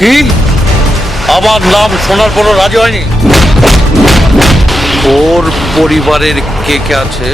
কি? আমার নাম শোনার পরও রাজি হয়নি? ওর পরিবারের কে কে আছে?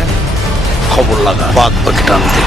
খবর লাগা। বাদ বাকি টানতে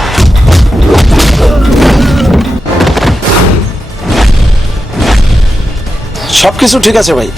সবকিছু ঠিক আছে ভাই।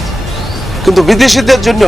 কিন্তু বিদেশিদের জন্য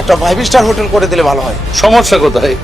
একটা ফাইভ স্টার হোটেল করে দিলে ভালো হয়। সমস্যা কোথায়?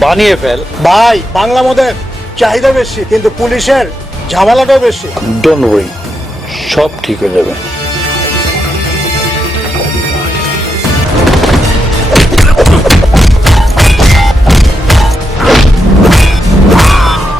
বানিয়ে ফেল। ভাই বাংলা মদের চাহিদা বেশি কিন্তু পুলিশের ঝামেলাটাও বেশি। ডোন্ট ওয়ারি সব ঠিক হয়ে যাবে।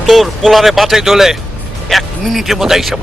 তোর পোলারে বাঁচাই দলে এক মিনিটের মধ্যে এসে